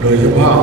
โดยเฉพาะ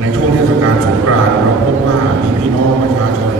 ในช่วงเทศกาลสงกรานต์เราพบว่ามีพี่น้องประชาชน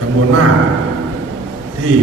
จำนวนมากที่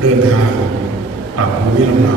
เดินทางกลับภูมิลำเนา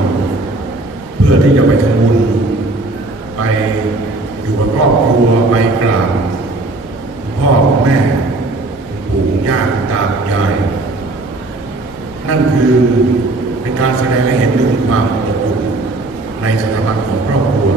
เพื่อที่จะไปทำบุญ ไปอยู่กับครอบครัวไปกราบพ่อคุณแม่ปู่ย่าคุณตาคุณยาย นั่นคือเป็นการแสดงให้เห็นถึงความอบอุ่นในสถาบันของครอบครัว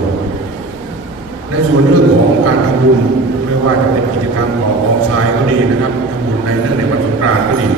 ในส่วนเรื่องของการทำบุญไม่ว่าจะเป็นกิจกรรมของกองทรายก็ดีนะครับทำบุญในเนื่องในวันสงกรานต์ก็ดี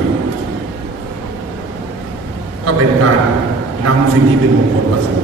ก็เป็นการนำสิ่งที่เป็นมงคลมาสู่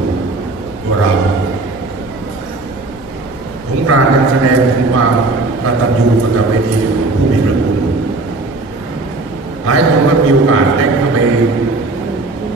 ตัวเราสงกรานต์ยังแสดงถึงความกตัญญูกตเวทีของผู้มีพระคุณหลายคนก็มีโอกาสได้เข้าไป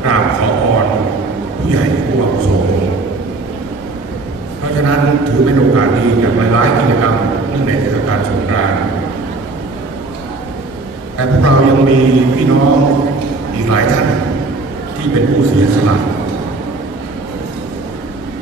กราบขอพรผู้ใหญ่ผู้อาวุโสเพราะฉะนั้นถือเป็นโอกาสดีจากหลายๆกิจกรรมเนื่องในเทศกาลสงกรานต์ แต่พวกเรายังมีพี่น้องอีกหลายท่านที่เป็นผู้เสียสละ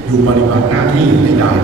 อยู่ปฏิบัติหน้าที่ในด่าน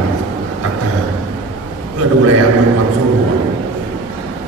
ต่างๆเพื่อดูแลอำนวยความสะดวก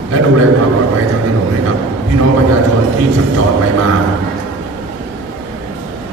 และดูแลความปลอดภัยทางถนนให้กับ พี่น้องประชาชนที่สัญจรไปมา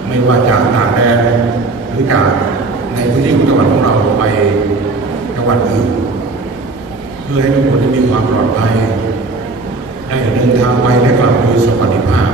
ไม่ว่าจากต่างแดนหรือจากในพื้นที่ของจังหวัดของเราไปจังหวัดอื่นเพื่อให้ทุกคนได้มีความปลอดภัย ได้เดินทางไปและกลับโดยสวัสดิภาพ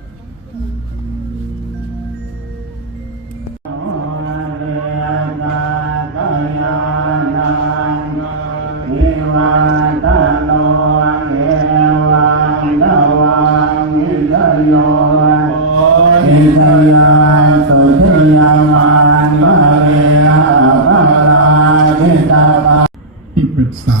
ที่ปรึกษา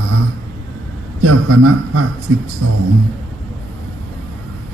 เจ้าคณะภาคสิบสอง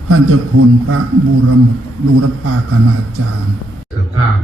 ท่านเจ้าคุณพระบูรมบูรพาคณาจารย์เสริมสร้าง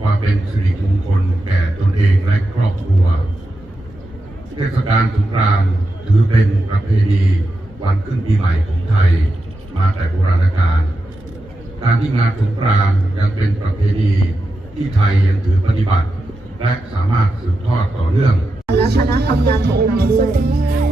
ความเป็นสิริมงคลแก่ตนเองและครอบครัว เทศกาลสงกรานต์ถือเป็นประเพณีวันขึ้นปีใหม่ของไทยมาแต่โบราณกาลการที่งานสงกรานต์ยังเป็นประเพณีที่ไทยยังถือปฏิบัติ และสามารถสืบทอดต่อเนื่องและคณะทำงานขององค์ด้วยค่ะ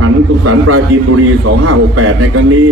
ขันสุขสันต์ปราจีนบุรี 2568 ในครั้งนี้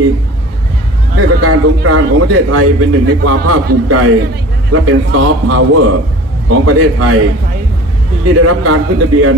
เทศกาลสงกรานต์ของประเทศไทยเป็นหนึ่งในความภาคภูมิใจ และเป็นซอฟต์พาวเวอร์ของประเทศไทย ที่ได้รับการขึ้นทะเบียน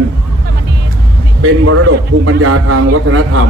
เป็นมรดกภูมิปัญญาทางวัฒนธรรม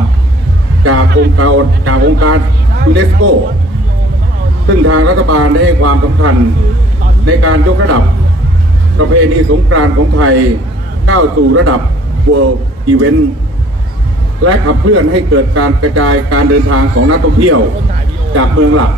จากองค์การจากองค์การยูเนสโกซึ่งทางรัฐบาลได้ให้ความสำคัญในการยกระดับ ประเพณีสงกรานต์ของไทยก้าวสู่ระดับ World Event และขับเคลื่อนให้เกิดการกระจายการเดินทางของนักท่องเที่ยว จากเมืองหลัก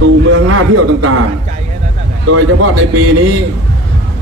สู่เมืองหน่าเที่ยวต่างๆ โดยเฉพาะในปีนี้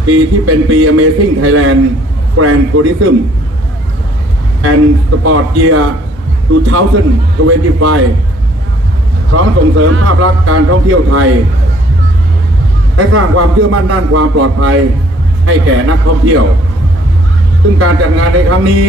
ปีที่เป็นปี Amazing Thailand Grand Tourism and Sport Year 2025 พร้อมส่งเสริมภาพลักษณ์การท่องเที่ยวไทย และสร้างความเชื่อมั่นด้านความปลอดภัยให้แก่นักท่องเที่ยว ซึ่งการจัดงานในครั้งนี้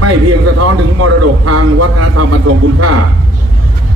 ไม่เพียงสะท้อนถึงมรดกทางวัฒนธรรมอันทรงคุณค่า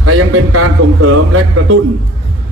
แต่ยังเป็นการส่งเสริมและกระตุ้น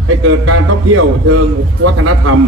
ให้เกิดการท่องเที่ยวเชิงวัฒนธรรม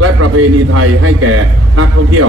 และประเพณีไทยให้แก่นักท่องเที่ยว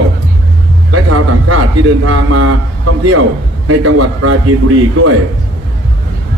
และชาวต่างชาติที่เดินทางมาท่องเที่ยวในจังหวัดปราจีนบุรีด้วย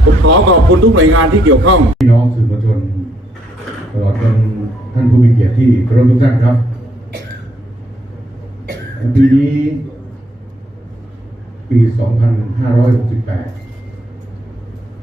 ผมขอขอบคุณทุกหน่วยงานที่เกี่ยวข้องพี่น้องสื่อมวลชนตลอดจนท่านผู้มีเกียรติที่เคารพทุกท่านครับ ปีนี้ ปี 2568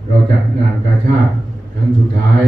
เราจัดงานกาชาติครั้งสุดท้าย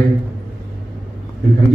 เป็นครั้งที่